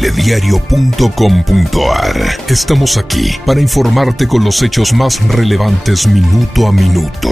Telediario.com.ar. Estamos aquí para informarte con los hechos más relevantes minuto a minuto.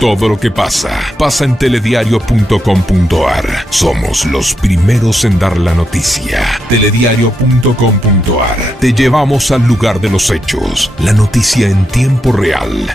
Todo lo que pasa, pasa en telediario.com.ar. Somos los primeros en dar la noticia. Telediario.com.ar. Te llevamos al lugar de los hechos. La noticia en tiempo real.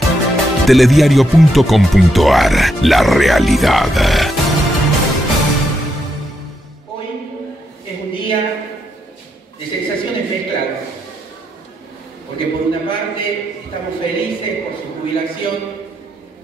Telediario.com.ar. La realidad.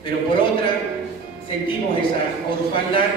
Pero por otra sentimos esa orfandad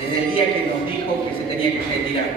desde el día que nos dijo que se tenía que retirar.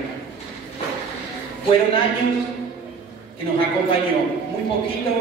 Fueron años que nos acompañó, muy poquito,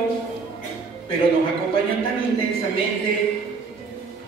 pero nos acompañó tan intensamente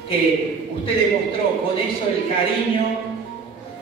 que usted demostró con eso el cariño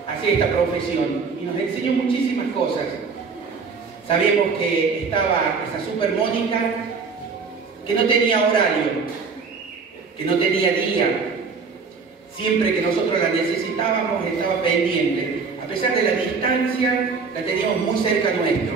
hacia esta profesión y nos enseñó muchísimas cosas. Sabemos que estaba esa super Mónica que no tenía horario, que no tenía día. Siempre que nosotros la necesitábamos estaba pendiente. A pesar de la distancia, la teníamos muy cerca nuestro.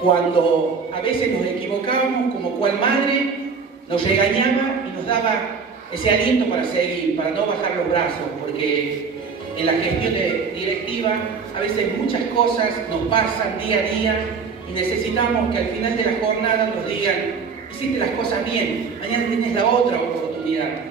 Cuando a veces nos equivocábamos, como cual madre, nos regañaba y nos daba ese aliento para seguir, para no bajar los brazos, porque en la gestión directiva a veces muchas cosas nos pasan día a día y necesitamos que al final de la jornada nos digan, hiciste las cosas bien, mañana tienes la otra oportunidad.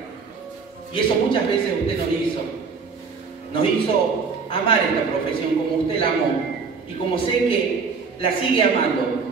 Y eso muchas veces usted nos hizo. Nos hizo amar esta profesión como usted la amó y como sé que la sigue amando.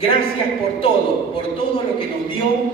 Gracias por todo, por todo lo que nos dio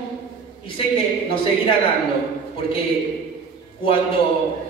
y sé que nos seguirá dando, porque cuando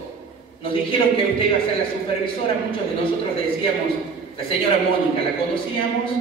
nos dijeron que usted iba a ser la supervisora, muchos de nosotros decíamos, la señora Mónica, la conocíamos,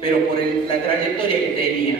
pero por la trayectoria que tenía.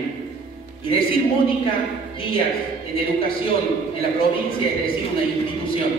Y decir Mónica Díaz en educación en la provincia es decir una institución.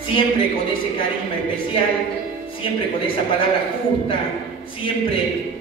Siempre con ese carisma especial, siempre con esa palabra justa, siempre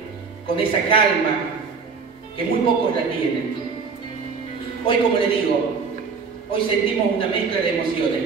con esa calma que muy pocos la tienen. Hoy, como le digo, hoy sentimos una mezcla de emociones.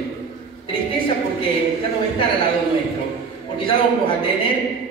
Tristeza porque ya no va a estar al lado nuestro, porque ya vamos a tener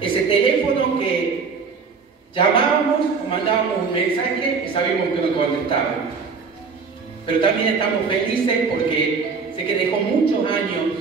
ese teléfono que llamábamos o mandábamos un mensaje y sabíamos que no contestaba. Pero también estamos felices porque sé que dejó muchos años,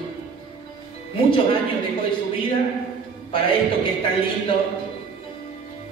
muchos años dejó de su vida para esto que es tan lindo,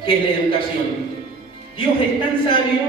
que es la educación. Dios es tan sabio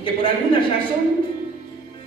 y que por alguna razón,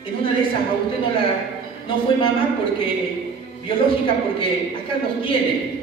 en una de esas a usted no, la, no fue mamá porque biológica, porque acá nos tiene.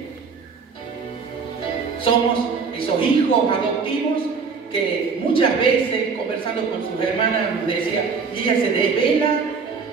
Somos esos hijos adoptivos que muchas veces, conversando con sus hermanas, nos decía, y ella se desvela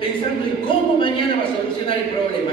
pensando en cómo mañana va a solucionar el problema.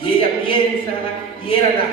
Y ella piensa, y era la,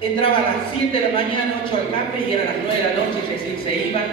entraba a las 7 de la mañana, 8 al café, y era las 9 de la noche y recién se iba,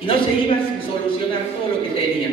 y no se iba sin solucionar todo lo que tenía.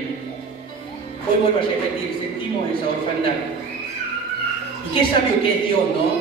Hoy vuelvo a repetir, sentimos esa orfandad. Y qué sabio que es Dios, ¿no?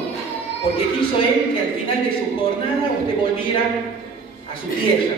Porque quiso Él que al final de su jornada usted volviera a su tierra,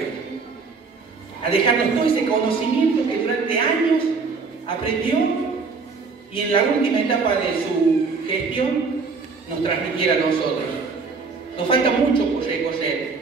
a dejarnos todo ese conocimiento que durante años aprendió y en la última etapa de su gestión nos transmitiera a nosotros. Nos falta mucho por recorrer,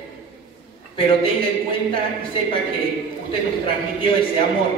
pero tenga en cuenta y sepa que usted nos transmitió ese amor,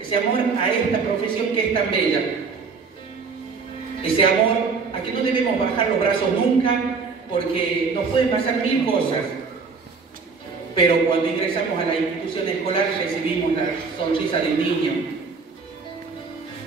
ese amor a esta profesión que es tan bella, ese amor no debemos bajar los brazos nunca porque nos pueden pasar mil cosas. Pero cuando ingresamos a la institución escolar recibimos la sonrisa del niño.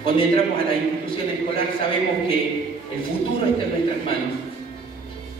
Cuando entramos a la institución escolar sabemos que el futuro está en nuestras manos.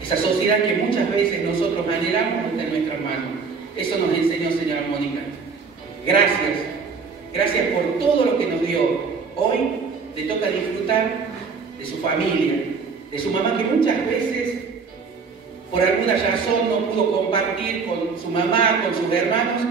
Esa sociedad que muchas veces nosotros anhelamos está en nuestras manos. Eso nos enseñó señora Mónica. Gracias. Gracias por todo lo que nos dio. Hoy le toca disfrutar de su familia, de su mamá que muchas veces por alguna razón no pudo compartir con su mamá, con sus hermanos,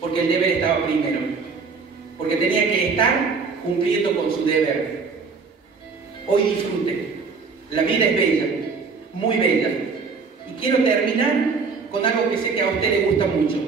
porque el deber estaba primero, porque tenía que estar cumpliendo con su deber. Hoy disfrute, la vida es bella, muy bella, y quiero terminar con algo que sé que a usted le gusta mucho.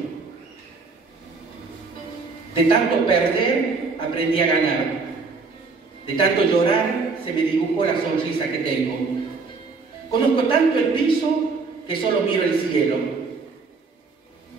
De tanto perder, aprendí a ganar. De tanto llorar se me dibujó la sonrisa que tengo. Conozco tanto el piso que solo miro el cielo.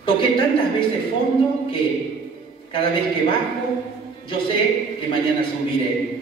Toqué tantas veces fondo que cada vez que bajo yo sé que mañana subiré.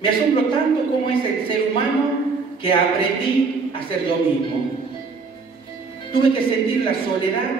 Me asombro tanto como es el ser humano que aprendí a ser yo mismo. Tuve que sentir la soledad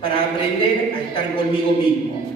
para aprender a estar conmigo mismo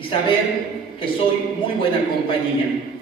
y saber que soy muy buena compañía.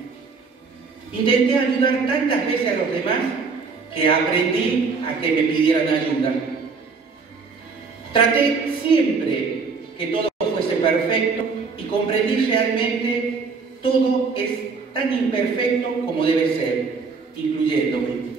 Intenté ayudar tantas veces a los demás que aprendí a que me pidieran ayuda. Traté siempre que todo fuese perfecto y comprendí realmente todo es tan imperfecto como debe ser, incluyéndome.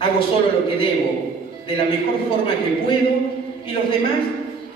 Hago solo lo que debo, de la mejor forma que puedo, y los demás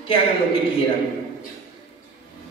que hagan lo que quieran.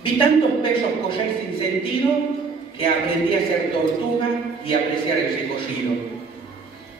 Vi tantos perros correr sin sentido que aprendí a ser tortuga y apreciar el recorrido.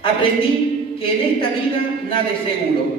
Aprendí que en esta vida nada es seguro,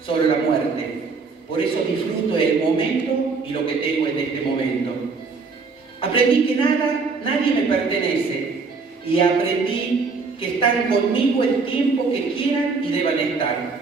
solo la muerte. Por eso disfruto el momento y lo que tengo en este momento. Aprendí que nada, nadie me pertenece y aprendí que están conmigo el tiempo que quieran y deban estar.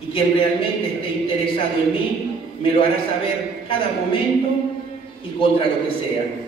Y quien realmente esté interesado en mí me lo hará saber cada momento y contra lo que sea.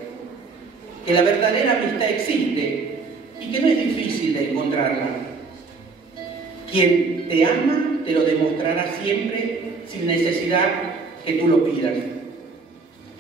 Que la verdadera amistad existe y que no es difícil de encontrarla. Quien te ama te lo demostrará siempre sin necesidad que tú lo pidas.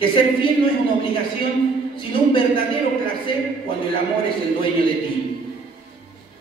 Que ser fiel no es una obligación, sino un verdadero placer cuando el amor es el dueño de ti.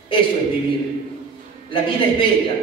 Eso es vivir. La vida es bella,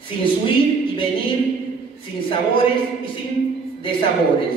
sin su ir y venir, sin sabores y sin desabores.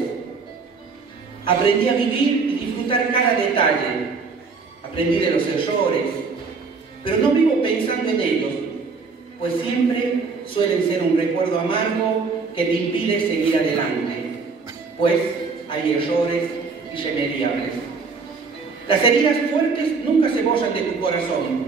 Aprendí a vivir disfrutar cada detalle. Aprendí de los errores, pero no vivo pensando en ellos, pues siempre suelen ser un recuerdo amargo que te impide seguir adelante, pues hay errores irremediables. Las heridas fuertes nunca se borran de tu corazón,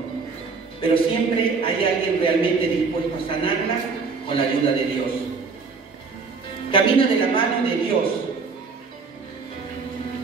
pero siempre hay alguien realmente dispuesto a sanarlas con la ayuda de Dios. Camina de la mano de Dios.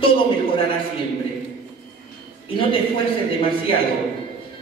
Todo mejorará siempre. Y no te esfuerces demasiado,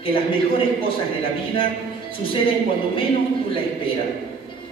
que las mejores cosas de la vida suceden cuando menos tú la esperas.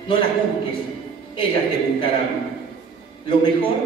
No las busques, ellas te buscarán. Lo mejor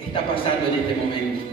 está pasando en este momento.